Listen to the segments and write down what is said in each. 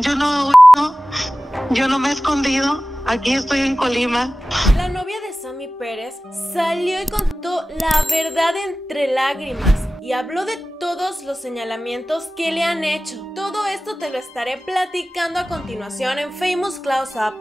Yo no, yo no me he escondido. Aquí estoy en Colima. La novia de Sammy Pérez salió y contó la verdad entre lágrimas y habló de todos los señalamientos que le han hecho. Todo esto te lo estaré platicando a continuación en Famous Close Up.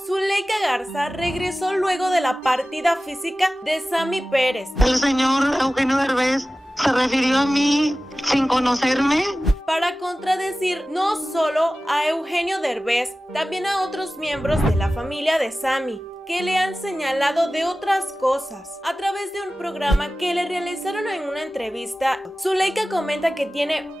Zuleika Garza regresó luego de la partida física de Sammy Pérez. El señor Eugenio Derbez se refirió a mí sin conocerme. Para contradecir no solo a Eugenio Derbez, también a otros miembros de la familia de Sammy que le han señalado de otras cosas. A través de un programa que le realizaron en una entrevista, Zuleika comenta que tiene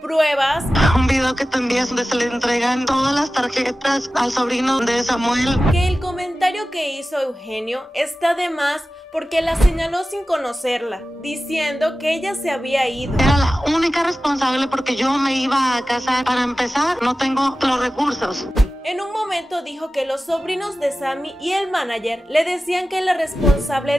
pruebas. Un video que también donde se le entregan todas las tarjetas al sobrino de Samuel. Que el comentario que hizo Eugenio está de más porque la señaló sin conocerla, diciendo que ella se había ido. Era la única responsable porque yo me iba a casar. Para empezar, no tengo los recursos. En un momento dijo que los sobrinos de Sammy y el manager le decían que la responsable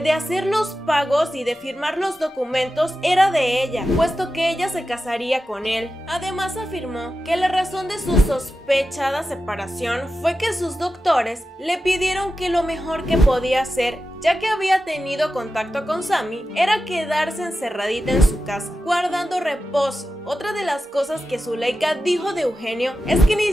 de hacer los pagos y de firmar los documentos era de ella, puesto que ella se casaría con él. Además afirmó que la razón de su sospechada separación fue que sus doctores le pidieron que lo mejor que podía hacer ya que había tenido contacto con Sammy, era quedarse encerradita en su casa, guardando reposo. Otra de las cosas que Zuleika dijo de Eugenio es que ni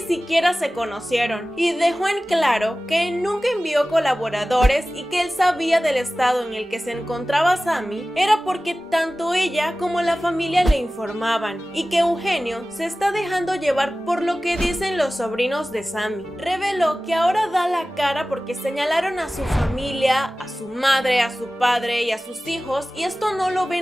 siquiera se conocieron y dejó en claro que nunca envió colaboradores y que él sabía del estado en el que se encontraba Sammy era porque tanto ella como la familia le informaban y que Eugenio se está dejando llevar por lo que dicen los sobrinos de Sammy. Reveló que ahora da la cara porque señalaron a su familia, a su madre, a su padre y a sus hijos y esto no lo ve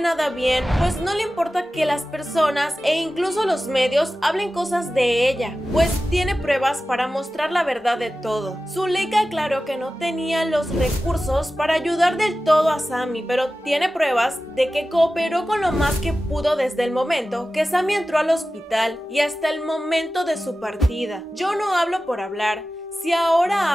nada bien, pues no le importa que las personas e incluso los medios hablen cosas de ella, pues tiene pruebas para mostrar la verdad de todo. Zuleika aclaró que no tenía los recursos para ayudar del todo a Sammy, pero tiene pruebas de que cooperó con lo más que pudo desde el momento que Sammy entró al hospital y hasta el momento de su partida. Yo no hablo por hablar, si ahora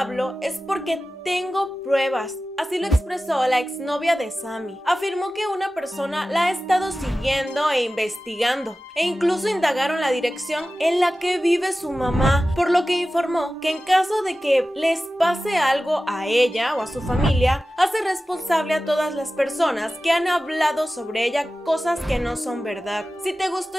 hablo es porque tengo pruebas. Así lo expresó la exnovia de Sammy. Afirmó que una persona la ha estado siguiendo e investigando, e incluso indagaron la dirección en la que vive su mamá, por lo que informó que en caso de que les pase algo a ella o a su familia, hace responsable a todas las personas que han hablado sobre ella cosas que no son verdad. Si te gustó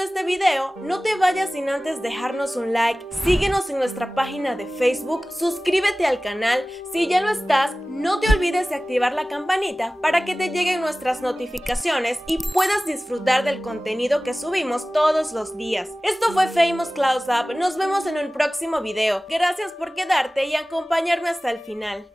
este video, no te vayas sin antes dejarnos un like, síguenos en nuestra página de Facebook, suscríbete al canal, si ya lo estás, no te olvides activar la campanita para que te lleguen nuestras notificaciones y puedas disfrutar del contenido que subimos todos los días. Esto fue Famous Close Up, nos vemos en un próximo video. Gracias por quedarte y acompañarme hasta el final.